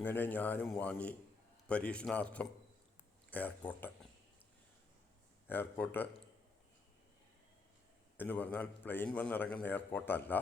അങ്ങനെ ഞാനും വാങ്ങി പരീക്ഷണാർത്ഥം എയർപോർട്ട്. എയർപോർട്ട് എന്ന് പറഞ്ഞാൽ പ്ലെയിൻ വന്നിറങ്ങുന്ന എയർപോർട്ടല്ല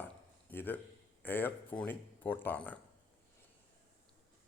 ഇത് എയർ പൂണി പോർട്ടാണ്.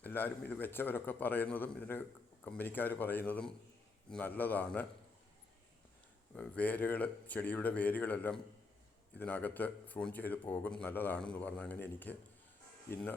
എല്ലാവരും ഇത് വെച്ചവരൊക്കെ പറയുന്നതും ഇതിന്റെ കമ്പനിക്കാർ പറയുന്നതും നല്ലതാണ്. വേരുകൾ ചെടിയുടെ വേരുകളെല്ലാം ഇതിനകത്ത് ഫ്രൂൺ ചെയ്ത് പോകും നല്ലതാണെന്ന് പറഞ്ഞ് അങ്ങനെ എനിക്ക് ഇന്ന്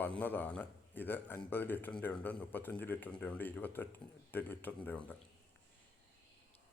വന്നതാണ്. ഇത് അൻപത് ലിറ്ററിന്റെ ഉണ്ട് മുപ്പത്തഞ്ച് ലിറ്ററിന്റെ ഉണ്ട് ഇരുപത്തെട്ട് ലിറ്ററിന്റെ ഉണ്ട്.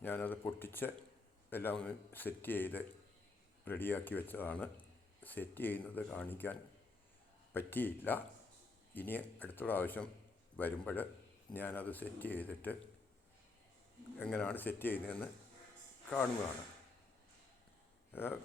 ഞാനത് പൊട്ടിച്ച് എല്ലാം ഒന്ന് സെറ്റ് ചെയ്ത് റെഡിയാക്കി വെച്ചതാണ്. സെറ്റ് ചെയ്യുന്നത് കാണിക്കാൻ പറ്റിയില്ല. ഇനി അടുത്ത പ്രാവശ്യം വരുമ്പോൾ ഞാനത് സെറ്റ് ചെയ്തിട്ട് എങ്ങനെയാണ് സെറ്റ് ചെയ്യുന്നതെന്ന് കാണുന്നതാണ്.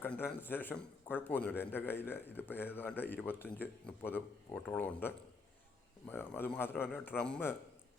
കണ്ടതിന് ശേഷം കുഴപ്പമൊന്നുമില്ല. എന്റെ കയ്യിൽ ഇതിപ്പോൾ ഏതാണ്ട് ഇരുപത്തഞ്ച് മുപ്പത് ഫോട്ടോളം ഉണ്ട് അത് മാത്രമല്ല ഡ്രമ്മ്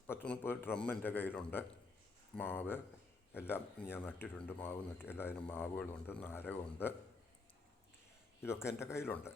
പത്ത് മുപ്പത് ഡ്രം എന്റെ കയ്യിലുണ്ട്. മാവ് എല്ലാം ഞാൻ നട്ടിട്ടുണ്ട്. മാവ് നട്ടി എല്ലാത്തിനും മാവുകളുണ്ട് നാരകമുണ്ട്. ഇതൊക്കെ എന്റെ കയ്യിലുണ്ട്.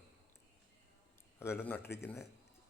അതെല്ലാം നട്ടിരിക്കുന്ന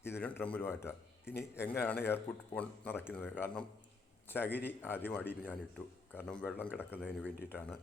ഇതിലും ഡ്രമ്മിലുമായിട്ടാണ് ഇനി എങ്ങനെയാണ് എയർപോർട്ട് പോൺ നിറയ്ക്കുന്നത് കാരണം ചകിരി ആദ്യം അടിയിൽ ഞാനിട്ടു കാരണം വെള്ളം കിടക്കുന്നതിന് വേണ്ടിയിട്ടാണ്.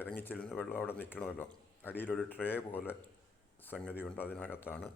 ഇറങ്ങിച്ചെല്ലുന്ന വെള്ളം അവിടെ നിൽക്കണമല്ലോ. അടിയിലൊരു ട്രേ പോലെ സംഗതിയുണ്ട് അതിനകത്താണ്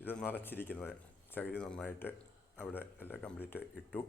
ഇത് നിറച്ചിരിക്കുന്നത്. ചകിരി നന്നായിട്ട് അവിടെ എല്ലാം കംപ്ലീറ്റ് ഇട്ടു.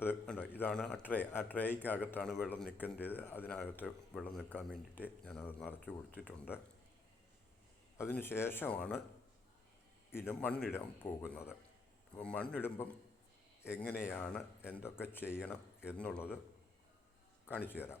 അത് ഉണ്ടോ ഇതാണ് ആ ട്രേ ആ ട്രേക്കകത്താണ് വെള്ളം നിൽക്കേണ്ടത്. അതിനകത്ത് വെള്ളം നിൽക്കാൻ വേണ്ടിയിട്ട് ഞാനത് നിറച്ച് കൊടുത്തിട്ടുണ്ട്. അതിന് ശേഷമാണ് ഇതിന് മണ്ണിടാൻ പോകുന്നത്. അപ്പോൾ മണ്ണിടുമ്പം എങ്ങനെയാണ് എന്തൊക്കെ ചെയ്യണം എന്നുള്ളത് കാണിച്ചു തരാം.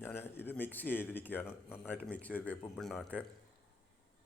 ഞാൻ ഇത് മിക്സ് ചെയ്തിരിക്കുകയാണ്. നന്നായിട്ട് മിക്സ് ചെയ്ത് വേപ്പും പിണ്ണാക്ക്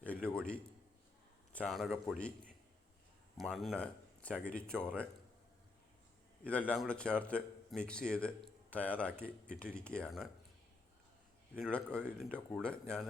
എല്ലുപൊടി ചാണകപ്പൊടി മണ്ണ് ചകിരിച്ചോറ് ഇതെല്ലാം കൂടെ ചേർത്ത് മിക്സ് ചെയ്ത് തയ്യാറാക്കി ഇട്ടിരിക്കുകയാണ്. ഇതിന്റെ ഇതിന്റെ കൂടെ ഞാൻ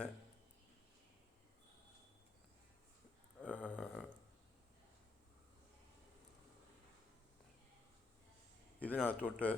ഇതിനകത്തോട്ട്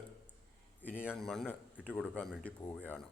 ഇനി ഞാൻ മണ്ണ് ഇട്ട് കൊടുക്കാൻ വേണ്ടി പോവുകയാണ്.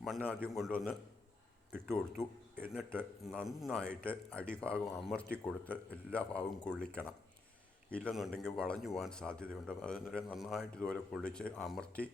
മണ്ണ് ആദ്യം കൊണ്ടുവന്ന് ഇട്ട് കൊടുത്തു. എന്നിട്ട് നന്നായിട്ട് അടിഭാഗം അമർത്തി കൊടുത്ത് എല്ലാ ഭാഗവും കൊള്ളിക്കണം. ഇല്ലെന്നുണ്ടെങ്കിൽ വളഞ്ഞു പോകാൻ സാധ്യതയുണ്ട്. അതെന്നൊരു നന്നായിട്ട് ഇതുപോലെ കൊള്ളിച്ച് അമർത്തി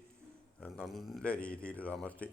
നല്ല രീതിയിൽ ഇത് അമർത്തി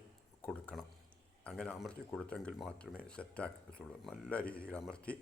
കൊടുക്കണം. അങ്ങനെ അമർത്തി കൊടുത്തെങ്കിൽ മാത്രമേ സെറ്റാക്കത്തുള്ളൂ. നല്ല രീതിയിൽ അമർത്തി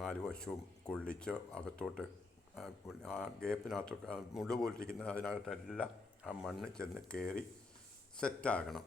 നാല് വശവും കൊള്ളിച്ച് അകത്തോട്ട് ആ ഗ്യാപ്പിനകത്തൊക്കെ മുള്ളുപോലിരിക്കുന്ന അതിനകത്തെല്ലാം ആ മണ്ണ് ചെന്ന് കയറി സെറ്റാകണം.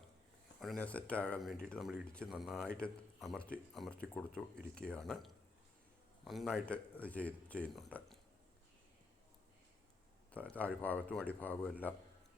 അങ്ങനെ സെറ്റാകാൻ വേണ്ടിയിട്ട് നമ്മൾ ഇടിച്ച് നന്നായിട്ട് അമർത്തി അമർത്തി കൊടുത്തു ഇരിക്കുകയാണ്. നന്നായിട്ട് അത് ചെയ് ചെയ്യുന്നുണ്ട്. താഴ്ഭാഗത്തും അടിഭാഗവും എല്ലാം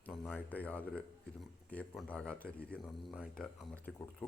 നന്നായിട്ട് യാതൊരു ഇതും കേപ്പുണ്ടാകാത്ത രീതിയിൽ നന്നായിട്ട് അമർത്തി കൊടുത്തു.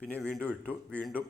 പിന്നെ വീണ്ടും ഇട്ടു. വീണ്ടും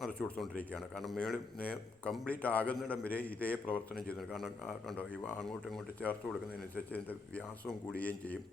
നിറച്ചു കൊടുത്തുകൊണ്ടിരിക്കുകയാണ്. കാരണം മേളിൽ കംപ്ലീറ്റ് ആകുന്നിടം വരെ ഇതേ പ്രവർത്തനം ചെയ്യുന്നുണ്ട്. കാരണം കണ്ടോ ഇവ അങ്ങോട്ടും ഇങ്ങോട്ടും ചേർത്ത് കൊടുക്കുന്നതിനനുസരിച്ച് ഇതിന്റെ വ്യാസവും കൂടുകയും ചെയ്യും.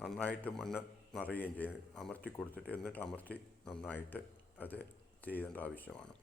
നന്നായിട്ട് മണ്ണ് നിറയുകയും ചെയ്യും. അമർത്തി കൊടുത്തിട്ട് എന്നിട്ട് അമർത്തി നന്നായിട്ട് അത് ചെയ്യേണ്ട ആവശ്യമാണ്.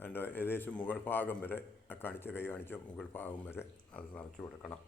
അതിന്റെ ഏകദേശം മുകൾ ഭാഗം വരെ കാണിച്ച കൈ കാണിച്ച മുകൾ ഭാഗം വരെ അത് നിറച്ചു കൊടുക്കണം.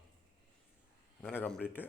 അങ്ങനെ കംപ്ലീറ്റ്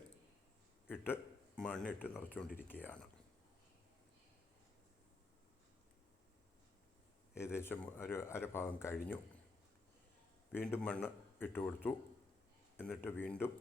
ഇട്ട് മണ്ണിട്ട് നിറച്ചുകൊണ്ടിരിക്കുകയാണ്. ഏകദേശം ഒരു അരഭാഗം കഴിഞ്ഞു. വീണ്ടും മണ്ണ് ഇട്ട് കൊടുത്തു. എന്നിട്ട് വീണ്ടും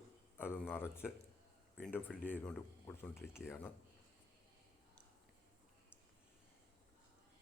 അത് നിറച്ച് വീണ്ടും ഫില്ല് ചെയ്തുകൊണ്ട് കൊടുത്തുകൊണ്ടിരിക്കുകയാണ്.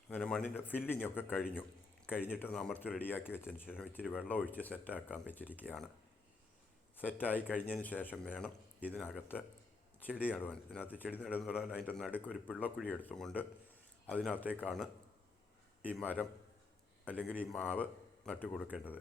അങ്ങനെ മണ്ണിന്റെ ഫില്ലിംഗ് ഒക്കെ കഴിഞ്ഞു. കഴിഞ്ഞിട്ട് അമർത്തി റെഡിയാക്കി വെച്ചതിന് ശേഷം ഇച്ചിരി വെള്ളം ഒഴിച്ച് സെറ്റാക്കാൻ വെച്ചിരിക്കുകയാണ്. സെറ്റായി കഴിഞ്ഞതിന് ശേഷം വേണം ഇതിനകത്ത് ചെടി നടുവാൻ. ഇതിനകത്ത് ചെടി നടുന്ന പറഞ്ഞാൽ അതിന്റെ നടുക്ക് ഒരു പിള്ളക്കുഴി എടുത്തുകൊണ്ട് അതിനകത്തേക്കാണ് ഈ മരം അല്ലെങ്കിൽ ഈ മാവ് നട്ടു കൊടുക്കേണ്ടത്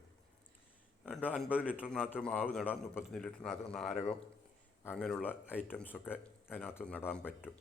രണ്ട് അൻപത് ലിറ്ററിനകത്ത് മാവ് നടാം മുപ്പത്തഞ്ച് ലിറ്ററിനകത്ത് നാരകം അങ്ങനെയുള്ള ഐറ്റംസൊക്കെ അതിനകത്ത് നടാൻ പറ്റും.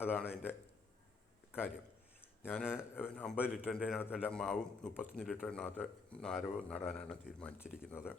അതാണ് അതിന്റെ കാര്യം. ഞാൻ അമ്പത് ലിറ്ററിന്റെ അതിനകത്തെല്ലാം മാവും മുപ്പത്തഞ്ച് ലിറ്ററിനകത്ത് നാരവും നടാനാണ് തീരുമാനിച്ചിരിക്കുന്നത്.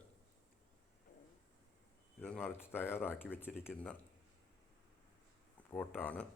ഇത് നിറച്ച് തയ്യാറാക്കി വെച്ചിരിക്കുന്ന പോട്ടാണ്.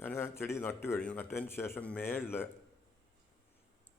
ഞാൻ ചെടി നട്ടു കഴിഞ്ഞു. നട്ടതിന് ശേഷം മേളിൽ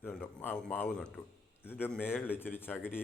ഇതുണ്ട്. മാവ് മാവ് നട്ടു. ഇതിന്റെ മേളിൽ ഇച്ചിരി ചകിരി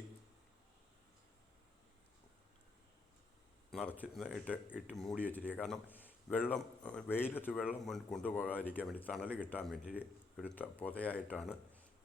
നിറച്ച് ഇട്ട് ഇട്ട് മൂടി വെച്ചിരിക്കുക. കാരണം വെള്ളം വെയിലത്ത് വെള്ളം കൊണ്ടുപോകാതിരിക്കാൻ വേണ്ടി തണൽ കിട്ടാൻ വേണ്ടി ഒരു പൊതയായിട്ടാണ്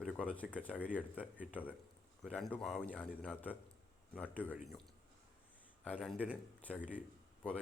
ഒരു കുറച്ച് ചകിരി എടുത്ത് ഇട്ടത്. രണ്ട് മാവ് ഞാൻ ഇതിനകത്ത് നട്ടു കഴിഞ്ഞു. ആ രണ്ടിന് ചകിരി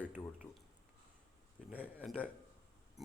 ഇട്ട് കൊടുത്തു. പിന്നെ എന്റെ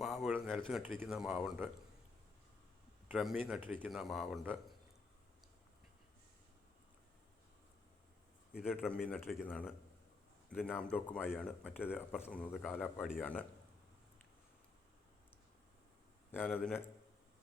മാവുകൾ നിലത്ത് നട്ടിരിക്കുന്ന മാവുണ്ട്. ഡ്രമ്മിൽ നട്ടിരിക്കുന്ന മാവുണ്ട്. ഇത് ഡ്രമ്മിൽ നട്ടിരിക്കുന്നതാണ്. ഇത് നാംഡോക്കുമായിയാണ് മറ്റേത് അപ്പുറത്ത് നിന്നത് കാലാപ്പാടിയാണ്. ഞാനതിന്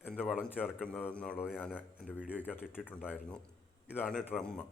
എന്ത് വളം ചേർക്കുന്നതെന്നുള്ളത് ഞാൻ എന്റെ വീഡിയോയ്ക്കകത്ത് ഇട്ടിട്ടുണ്ടായിരുന്നു. ഇതാണ് ട്രമ്മ്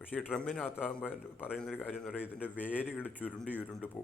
പക്ഷേ ഈ ട്രമ്മിനകത്താകുമ്പോൾ പറയുന്നൊരു കാര്യം എന്ന് പറയുന്നത് ഇതിന്റെ വേരുകൾ ചുരുണ്ട് ചുരുണ്ട് പോ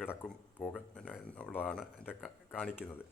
കിടക്കും പോകും എന്നുള്ളതാണ് എന്റെ കാണിക്കുന്നത്.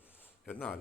എന്നാൽ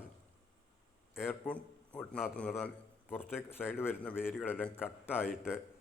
എയർപോൺ പോട്ടിനകത്ത് എന്ന് പറഞ്ഞാൽ പുറത്തേക്ക് സൈഡ് വരുന്ന വേരുകളെല്ലാം കട്ടായിട്ട്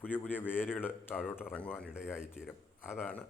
പുതിയ പുതിയ വേരുകൾ താഴോട്ട് ഇറങ്ങുവാനിടയായിത്തീരും അതാണ്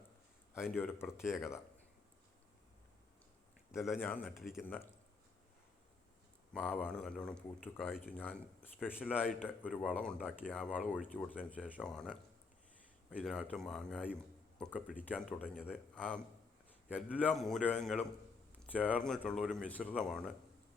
അതിന്റെ ഒരു പ്രത്യേകത. ഇതെല്ലാം ഞാൻ നട്ടിരിക്കുന്ന മാവാണ് നല്ലോണം പൂത്ത് കായ്ച്ചു. ഞാൻ സ്പെഷ്യലായിട്ട് ഒരു വളമുണ്ടാക്കി ആ വളം ഒഴിച്ചു കൊടുത്തതിന് ശേഷമാണ് ഇതിനകത്ത് മാങ്ങായും ഒക്കെ പിടിക്കാൻ തുടങ്ങിയത്. ആ എല്ലാ മൂലകങ്ങളും ചേർന്നിട്ടുള്ള ഒരു മിശ്രിതമാണ്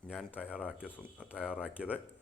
ഞാൻ തയ്യാറാക്കിയ തയ്യാറാക്കിയത്.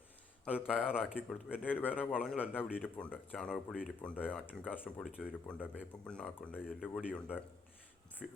അത് തയ്യാറാക്കി കൊടുത്തു. എന്റെ കയ്യിൽ വേറെ വളങ്ങളെല്ലാം ഇവിടെ ഇരിപ്പുണ്ട്. ചാണകപ്പൊടി ഇരിപ്പുണ്ട് ആട്ടിൻ കാഷ്ടം പൊടിച്ചത് ഇരിപ്പുണ്ട് വേപ്പം പിണ്ണാക്കുണ്ട് എല്ലുപൊടിയുണ്ട്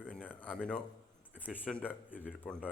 പിന്നെ അമിനോ ഫിഷിന്റെ ഇതിരിപ്പുണ്ട്.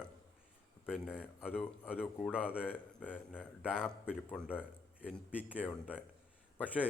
പിന്നെ അത് അത് കൂടാതെ പിന്നെ ഡാപ്പ് ഇരിപ്പുണ്ട് എൻ പി കെ ഉണ്ട്. പക്ഷേ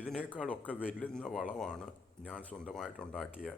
ഇതിനേക്കാളൊക്കെ വെല്ലുന്ന വളമാണ് ഞാൻ സ്വന്തമായിട്ടുണ്ടാക്കിയ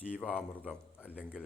ജീവാമൃതം അല്ലെങ്കിൽ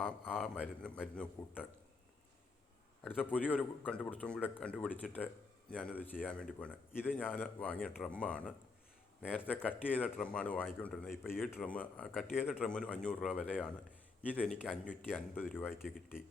ആ ആ മരുന്ന് മരുന്ന് കൂട്ട്. അടുത്ത പുതിയൊരു കണ്ടുപിടുത്തം കൂടെ കണ്ടുപിടിച്ചിട്ട് ഞാനത് ചെയ്യാൻ വേണ്ടി പോകണം ഇത് ഞാൻ വാങ്ങിയ ഡ്രമ്മാണ് നേരത്തെ കട്ട് ചെയ്ത ഡ്രമ്മാണ് വാങ്ങിക്കൊണ്ടിരുന്നത്. ഇപ്പോൾ ഈ ഡ്രമ്മ് കട്ട് ചെയ്ത ഡ്രമ്മിന് അഞ്ഞൂറ് രൂപ വിലയാണ്. ഇതെനിക്ക് അഞ്ഞൂറ്റി അൻപത് രൂപയ്ക്ക് കിട്ടി.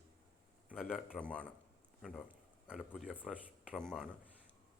നല്ല ഡ്രമ്മാണ് കണ്ടോ? നല്ല പുതിയ ഫ്രഷ് ഡ്രമ്മാണ്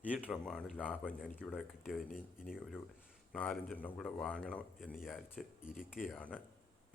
ഈ ഡ്രമ്മാണ് ലാഭം എനിക്കിവിടെ കിട്ടിയത്. ഇനി ഇനി ഒരു നാലഞ്ചെണ്ണം കൂടെ വാങ്ങണം എന്ന് വിചാരിച്ച് ഇരിക്കുകയാണ്.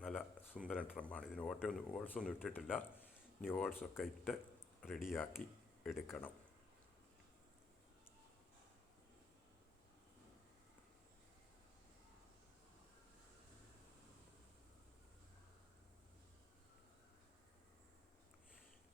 നല്ല സുന്ദര ഡ്രമ്മാണ് ഇതിന് ഓട്ടൊന്നും ഓൾസൊന്നും ഇട്ടിട്ടില്ല. ഇനി ഓൾസൊക്കെ ഇട്ട് റെഡിയാക്കി എടുക്കണം.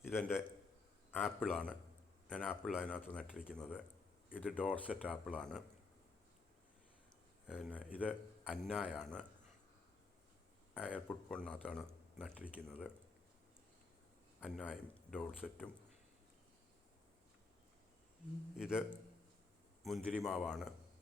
ഇതെന്റെ ആപ്പിളാണ്. ഞാൻ ആപ്പിൾ അതിനകത്ത് നട്ടിരിക്കുന്നത്. ഇത് ഡോർസെറ്റ് ആപ്പിളാണ്. പിന്നെ ഇത് അന്നായാണ്. എയർപോർട്ട് പോണിനകത്താണ് നട്ടിരിക്കുന്നത്. അന്നായും ഡോർസെറ്റും. ഇത് മുന്തിരിമാവാണ്.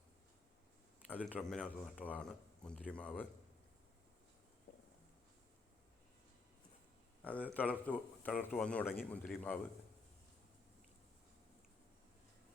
അത് ഡ്രമ്മിനകത്ത് നട്ടതാണ് മുന്തിരിമാവ്. അത് തളർത്ത് തളർത്ത് വന്നു തുടങ്ങി മുന്തിരി മാവ്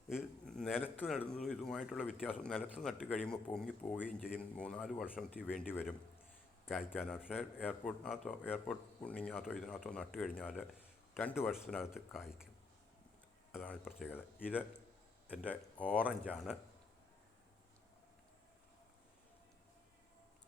ഈ നിലത്ത് നടുന്നതും ഇതുമായിട്ടുള്ള വ്യത്യാസം നിലത്ത് നട്ട് കഴിയുമ്പോൾ പൊങ്ങിപ്പോവുകയും ചെയ്യും. മൂന്നാൽ തീ വേണ്ടി വരും കായ്ക്കാൻ. പക്ഷേ എയർപോർട്ടിനകത്തോ എയർപോർട്ട് പുണ്ണിങ്ങകത്തോ ഇതിനകത്തോ നട്ട് കഴിഞ്ഞാൽ രണ്ട് വർഷത്തിനകത്ത് കായ്ക്കും. അതാണ് പ്രത്യേകത. ഇത് എന്റെ ഓറഞ്ചാണ്.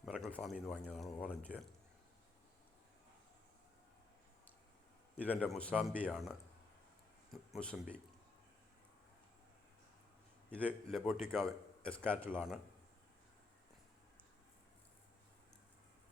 മിറക്കൽ ഫാമിൽ നിന്ന് വാങ്ങിയതാണ് ഓറഞ്ച്. ഇതെന്റെ മുസാംബിയാണ്. മുസംബി. ഇത് ലബോട്ടിക്ക എസ്കാറ്റലാണ്.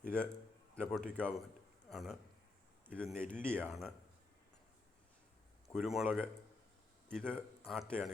ഇത് ലബോട്ടിക്ക ആണ്. ഇത് നെല്ലിയാണ്. കുരുമുളക്. ഇത് ആട്ടയാണ്.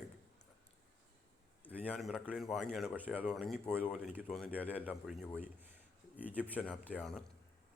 ഇത് ഞാൻ മിറക്കളിൽ നിന്ന് വാങ്ങിയാണ്. പക്ഷേ അത് ഉണങ്ങിപ്പോയതുപോലെ എനിക്ക് തോന്നുന്നു ഇലയെല്ലാം പൊഴിഞ്ഞു പോയി ഈജിപ്ഷ്യൻ ആപ്തയാണ്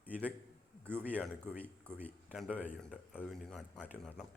ഇത് ഗുവിയാണ് ഗുവി ഗുവി. രണ്ട് തൈയുണ്ട് അത് ഇനി മാറ്റി നടണം.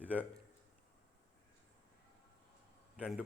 ഇത് രണ്ട്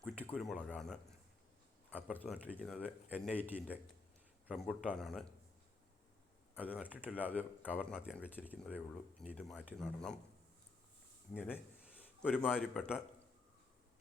കുറ്റിക്കുരുമുളകാണ്. അപ്പുറത്ത് നട്ടിരിക്കുന്നത് എൻ ഐറ്റീന്റെ റംബുട്ടാനാണ്. അത് നട്ടിട്ടില്ല അത് കവറിനകത്ത് ഞാൻ വെച്ചിരിക്കുന്നതേ ഉള്ളൂ. ഇനി ഇത് മാറ്റി നടണം. ഇങ്ങനെ ഒരുമാതിരിപ്പെട്ട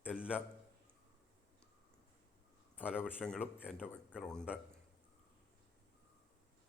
എല്ലാ ഫലവൃക്ഷങ്ങളും എന്റെ പക്കലുണ്ട്.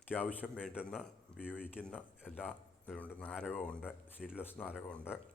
അത്യാവശ്യം വേണ്ടുന്ന ഉപയോഗിക്കുന്ന എല്ലാ ഇതുണ്ട്. നാരകമുണ്ട് സീഡ്ലെസ് നാരകമുണ്ട്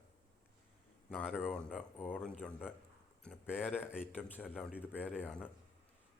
നാരകമുണ്ട് ഓറഞ്ചുണ്ട് പിന്നെ പേര ഐറ്റംസ് എല്ലാം ഉണ്ട്. ഇത് പേരയാണ്.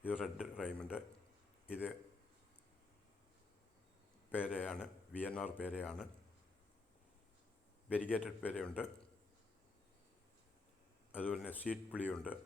ഇത് റെഡ് റൈമുണ്ട് ഇത് പേരയാണ് വി എൻ ആർ പേരയാണ്. വെരിഗേറ്റഡ് പേരയുണ്ട്. അതുപോലെ തന്നെ സീഡ് പുളിയുണ്ട്.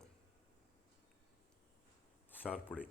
സ്റ്റാർ പുളി.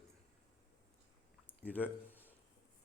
ഇത്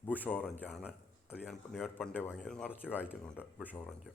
ബുഷ് ഓറഞ്ചാണ്. അത് ഞാൻ നേർ പണ്ടേ വാങ്ങിയത് നിറച്ച് കായ്ക്കുന്നുണ്ട് ബുഷ് ഓറഞ്ച്.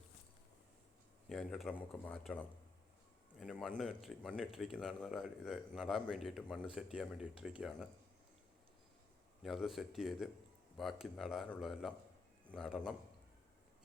ഞാൻ എന്റെ ഡ്രമ്മൊക്കെ മാറ്റണം. അതിന് മണ്ണ് ഇട്ടി മണ്ണ് ഇട്ടിരിക്കുന്നതാണ് ഇത് നടാൻ വേണ്ടിയിട്ട് മണ്ണ് സെറ്റ് ചെയ്യാൻ വേണ്ടി ഇട്ടിരിക്കുകയാണ്. ഇനി അത് സെറ്റ് ചെയ്ത് ബാക്കി നടാനുള്ളതെല്ലാം നടണം.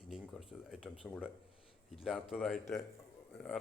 ഇനിയും കുറച്ച് ഐറ്റംസും കൂടെ ഇല്ലാത്തതായിട്ട്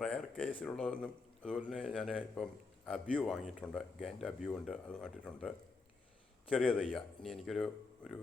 റയർ കേസിലുള്ളതൊന്നും അതുപോലെ തന്നെ ഞാൻ ഇപ്പം അബ്യൂ വാങ്ങിയിട്ടുണ്ട്. ഗാന്റെ അബ്യൂ ഉണ്ട് അത് നട്ടിട്ടുണ്ട്. ചെറിയ തയ്യ. ഇനി എനിക്കൊരു ഒരു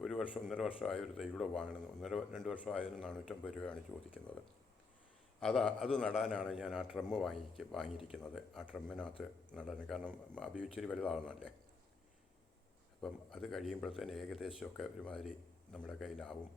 ഒരു- വർഷം ഒന്നര വർഷമായ ഒരു തൈ കൂടെ വാങ്ങണം ഒന്നര രണ്ട് വർഷം ആയതിന് നാനൂറ്റമ്പത് രൂപയാണ് ചോദിക്കുന്നത്. അതാ അത് നടാനാണ് ഞാൻ ആ ട്രമ്മ് വാങ്ങിക്ക് വാങ്ങിയിരിക്കുന്നത്. ആ ട്രമ്മിനകത്ത് നടാൻ. കാരണം അഭിയുച്ചിരി വലുതാവുന്നല്ലേ അപ്പം അത് കഴിയുമ്പോഴത്തേന് ഏകദേശമൊക്കെ ഒരുമാതിരി നമ്മുടെ കയ്യിലാവും.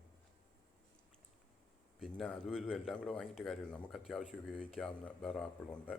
പിന്നെ അതും ഇതും എല്ലാം കൂടെ വാങ്ങിയിട്ട് കാര്യമില്ല. നമുക്ക് അത്യാവശ്യം ഉപയോഗിക്കാവുന്ന വേറെ ആപ്പിളുണ്ട്.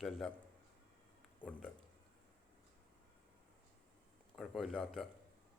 ഇതെല്ലാം ഉണ്ട്. കുഴപ്പമില്ലാത്ത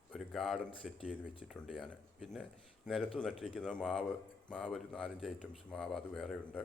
ഒരു ഗാർഡൻ സെറ്റ് ചെയ്ത് വെച്ചിട്ടുണ്ട് ഞാൻ. പിന്നെ നിലത്ത് നട്ടിരിക്കുന്ന മാവ് മാവ് ഒരു നാലഞ്ച് ഐറ്റംസ് മാവ് അത് വേറെ ഉണ്ട്.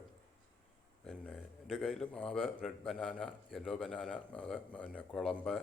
പിന്നെ എന്റെ കയ്യിൽ മാവ് റെഡ് ബനാന യെല്ലോ ബനാന മാവ് പിന്നെ കുളമ്പ്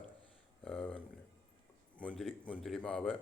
മുന്തിരി മുന്തിരി മാവ്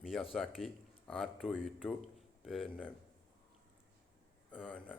Miyazaki R two E two പിന്നെ പിന്നെ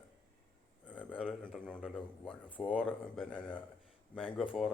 വേറെ രണ്ടെണ്ണം ഉണ്ടല്ലോ. ഫോർ പിന്നെ മാംഗോ ഫോർ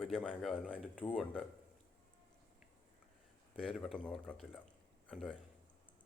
വലിയ മാംഗോ ആയിരുന്നു. അതിന്റെ ടു ഉണ്ട്. പേര് പെട്ടെന്ന് ഓർക്കത്തില്ല. എന്റെ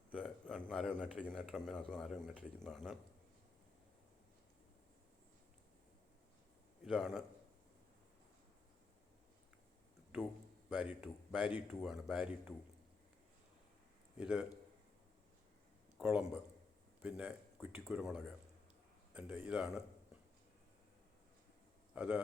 ഇത് നാരകം നട്ടിരിക്കുന്ന ട്രംപിനകത്ത് നാരകം നട്ടിരിക്കുന്നതാണ്. ഇതാണ് ടു ബാരി ടു. ബാരി ടു ആണ് ബാരി ടു. ഇത് കുളമ്പ് പിന്നെ കുറ്റിക്കുരുമുളക്. എന്റെ ഇതാണ്. അത്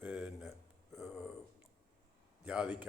പിന്നെ ജാതിക്ക.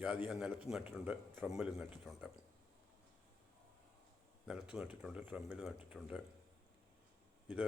ജാതി ഞാൻ നിലത്ത് നട്ടിട്ടുണ്ട് ട്രമ്മിൽ നട്ടിട്ടുണ്ട്. നിലത്ത് നട്ടിട്ടുണ്ട് ട്രമ്മിൽ നട്ടിട്ടുണ്ട്. ഇത്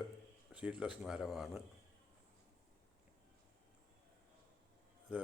സീഡ്ലെസ് നരവാണ്. ഇത്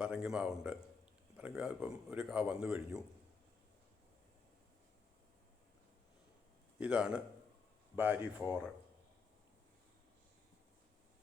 പറങ്കിമാവുണ്ട്. പറങ്കിമാവ് ഇപ്പം ഒരു കാ വന്നു കഴിഞ്ഞു. ഇതാണ് ബാരി ഫോറ്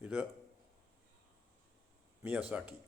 ഇത് മിയസാക്കി.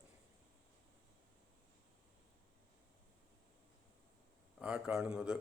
ആ കാണുന്നത്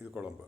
ഇത് കുളമ്പ്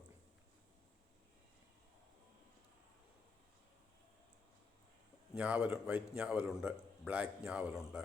ഞാവൽ വൈറ്റ് ഞാവലുണ്ട് ബ്ലാക്ക് ഞാവലുണ്ട്.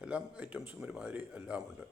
എല്ലാം ഐറ്റംസും ഒരുമാതിരി എല്ലാമുണ്ട്.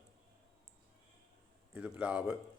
ഇത് പ്ലാവ്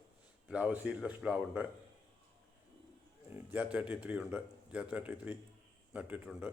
പ്ലാവ് സീഡ്ലെസ് പ്ലാവുണ്ട് ജെ തേർട്ടി ത്രീ ഉണ്ട്. ജെ തേർട്ടി ത്രീ നട്ടിട്ടുണ്ട്.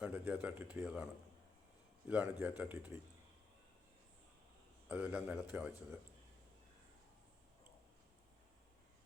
വേണ്ട ജെ തേർട്ടി ത്രീ അതാണ്. ഇതാണ് ജെ തേർട്ടി ത്രീ. അതെല്ലാം നിലത്ത് വെച്ചത്.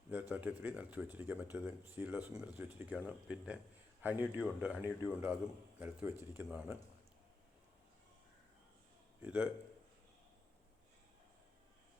ജെ തേർട്ടി ത്രീ നിലത്ത് വെച്ചിരിക്കുക മറ്റേത് സീഡ്ലെസ്സും നിലത്ത് വെച്ചിരിക്കുകയാണ്. പിന്നെ ഹണി ഡ്യൂ ഉണ്ട്. ഹണി ഡ്യൂ ഉണ്ട്. അതും നിലത്ത് വെച്ചിരിക്കുന്നതാണ്. ഇത്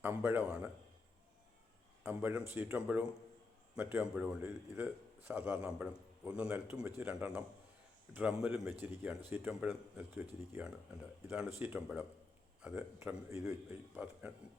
അമ്പഴമാണ്. അമ്പഴം മറ്റു അമ്പഴവും ഉണ്ട്. ഇത് സാധാരണ അമ്പഴം. ഒന്ന് നിലത്തും വെച്ച് രണ്ടെണ്ണം ഡ്രമ്മിലും വെച്ചിരിക്കുകയാണ്. സീറ്റമ്പഴം നിലത്ത് വെച്ചിരിക്കുകയാണ്. ഉണ്ട് ഇതാണ് സീറ്റമ്പഴം അത് ഡ്രം ഇത്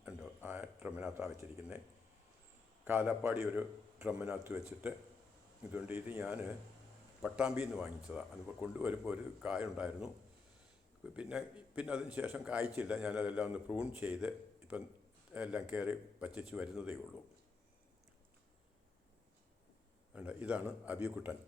ഉണ്ടോ? ആ ഡ്രമ്മിനകത്താണ് വെച്ചിരിക്കുന്നത് കാലപ്പാടി ഒരു ഡ്രമ്മിനകത്ത് വെച്ചിട്ട് ഇതുകൊണ്ട് ഇത് ഞാൻ പട്ടാമ്പിയിൽ നിന്ന് വാങ്ങിച്ചതാണ് അതിപ്പോൾ കൊണ്ടുവരുമ്പോൾ ഒരു കായ ഉണ്ടായിരുന്നു പിന്നെ പിന്നെ അതിന് ശേഷം കായ്ച്ചില്ല. ഞാനതെല്ലാം ഒന്ന് പ്രൂൺ ചെയ്ത് ഇപ്പം എല്ലാം കയറി പച്ചിച്ച് വരുന്നതേ ഉള്ളൂ. ഉണ്ട്. ഇതാണ് അബിക്കുട്ടൻ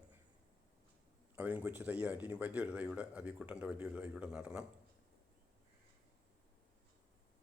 അവനും കൊച്ചു തൈയായിട്ട് ഇനി വലിയൊരു തൈയുടെ അബിക്കുട്ടന്റെ വലിയൊരു തൈയുടെ നടണം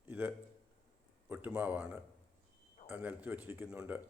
ഇത് ഒട്ടുമാവാണ്. നിലത്ത് വെച്ചിരിക്കുന്നുണ്ട്.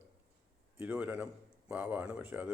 ഇതൊരെണ്ണം മാവാണ്. പക്ഷേ അത്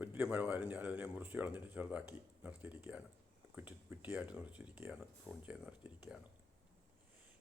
വലിയ മഴമായാലും ഞാനതിനെ മുറിച്ച് കളഞ്ഞിട്ട് ചെറുതാക്കി നിർത്തിയിരിക്കുകയാണ്. കുറ്റി കുറ്റിയായിട്ട് നിർത്തിയിരിക്കുകയാണ്. പ്രൂൺ ചെയ്ത് നിർത്തിയിരിക്കുകയാണ്.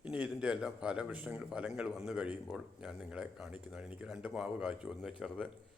ഇനി ഇതിന്റെ എല്ലാം ഫലവൃക്ഷങ്ങൾ ഫലങ്ങൾ വന്നു കഴിയുമ്പോൾ ഞാൻ നിങ്ങളെ കാണിക്കുന്നതാണ്. എനിക്ക് രണ്ട് മാവ് കാച്ചു ഒന്ന് ചെറുത്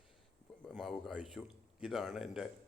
മാവ് കായ്ച്ചു ഇതാണ് എന്റെ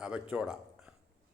അവച്ചോട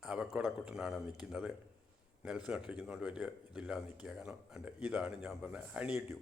അവക്കോടക്കുട്ടനാണ് നിൽക്കുന്നത്. നിലത്ത് നട്ടിരിക്കുന്നതുകൊണ്ട് വലിയ ഇതില്ലാതെ നിൽക്കുക. കാരണം ഉണ്ട് ഇതാണ് ഞാൻ പറഞ്ഞ ഹണി ഡ്യൂ.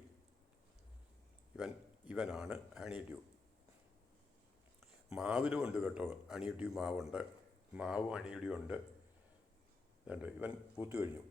ഇവൻ ഇവനാണ് ഹണി ഡ്യൂ. മാവിലും ഉണ്ട് കേട്ടോ ഹണി ഡ്യൂ മാവുണ്ട്. മാവും ഹണി ഡ്യൂ ഉണ്ട്. ഇവൻ പൂത്തു കഴിഞ്ഞു.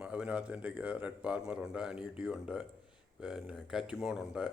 മാവിനകത്ത് എന്റെ റെഡ് പാൽമറുണ്ട് അനീഡിയോ ഉണ്ട് പിന്നെ കാറ്റിമോൺ ഉണ്ട്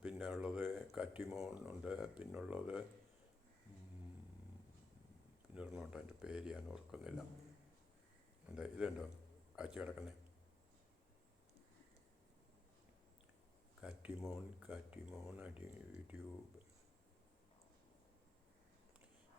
പിന്നെ ഉള്ളത് കാറ്റിമോൺ ഉണ്ട് പിന്നുള്ളത് പിന്നെ ഒരെണ്ണമുണ്ട് അതിന്റെ പേര് ഞാൻ ഓർക്കുന്നില്ല. ഉണ്ട് ഇതുണ്ടോ കാച്ചി കിടക്കുന്നത് കാറ്റിമോൺ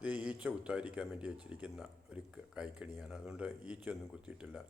ഇത് ഈച്ച കുത്താതിരിക്കാൻ വേണ്ടി വെച്ചിരിക്കുന്ന ഒരു കൈക്കണിയാണ്. അതുകൊണ്ട് ഈച്ച ഒന്നും കുത്തിയിട്ടില്ല.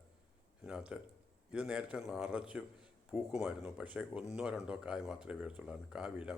ഇതിനകത്ത് ഇത് നേരത്തെ നിറച്ച് പൂക്കുമായിരുന്നു. പക്ഷേ ഒന്നോ രണ്ടോ കായ് മാത്രമേ വീഴത്തുള്ളൂ. കാവിയില്ല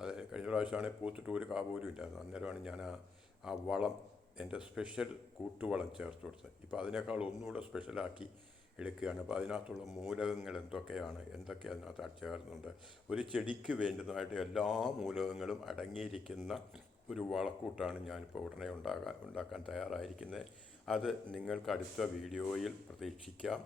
അത് കഴിഞ്ഞ പ്രാവശ്യമാണെങ്കിൽ പൂത്തിട്ട് ഒരു കാ പോലും ഇല്ലായിരുന്നു. അന്നേരമാണ് ഞാൻ ആ ആ വളം എന്റെ സ്പെഷ്യൽ കൂട്ടുവളം ചേർത്ത് കൊടുത്തത്. ഇപ്പോൾ അതിനേക്കാൾ ഒന്നുകൂടെ സ്പെഷ്യലാക്കി എടുക്കുകയാണ്. അപ്പോൾ അതിനകത്തുള്ള മൂലകങ്ങൾ എന്തൊക്കെയാണ്? എന്തൊക്കെ അതിനകത്ത് ചേർന്നുണ്ട്? ഒരു ചെടിക്ക് വേണ്ടുന്നതായിട്ട് എല്ലാ മൂലകങ്ങളും അടങ്ങിയിരിക്കുന്ന ഒരു വളക്കൂട്ടാണ് ഞാനിപ്പോൾ ഉടനെ ഉണ്ടാകാൻ ഉണ്ടാക്കാൻ തയ്യാറായിരിക്കുന്നത്. അത് നിങ്ങൾക്ക് അടുത്ത വീഡിയോയിൽ പ്രതീക്ഷിക്കാം.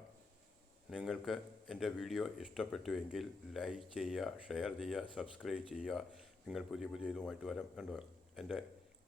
നിങ്ങൾക്ക് എന്റെ വീഡിയോ ഇഷ്ടപ്പെട്ടുവെങ്കിൽ ലൈക്ക് ചെയ്യുക ഷെയർ ചെയ്യുക സബ്സ്ക്രൈബ് ചെയ്യുക. നിങ്ങൾ പുതിയ പുതിയ ഇതുമായിട്ട് വരാം. കണ്ടോ? എന്റെ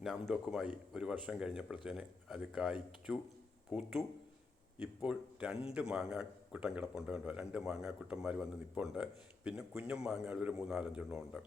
നാംഡോക്കുമായി ഒരു വർഷം കഴിഞ്ഞപ്പോഴത്തേന് അത് കായ്ച്ചു പൂത്തു. ഇപ്പോൾ രണ്ട് മാങ്ങാക്കുട്ടം കിടപ്പുണ്ട് കണ്ടോ? രണ്ട് മാങ്ങാക്കുട്ടന്മാർ വന്ന് നിൽപ്പുണ്ട് പിന്നെ കുഞ്ഞൻ മാങ്ങകൾ ഒരു മൂന്നാലഞ്ചെണ്ണം ഉണ്ട്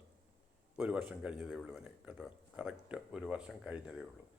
ഒരു വർഷം കഴിഞ്ഞതേ ഉള്ളൂ അവന് കേട്ടോ. കറക്റ്റ് ഒരു വർഷം കഴിഞ്ഞതേ ഉള്ളൂ.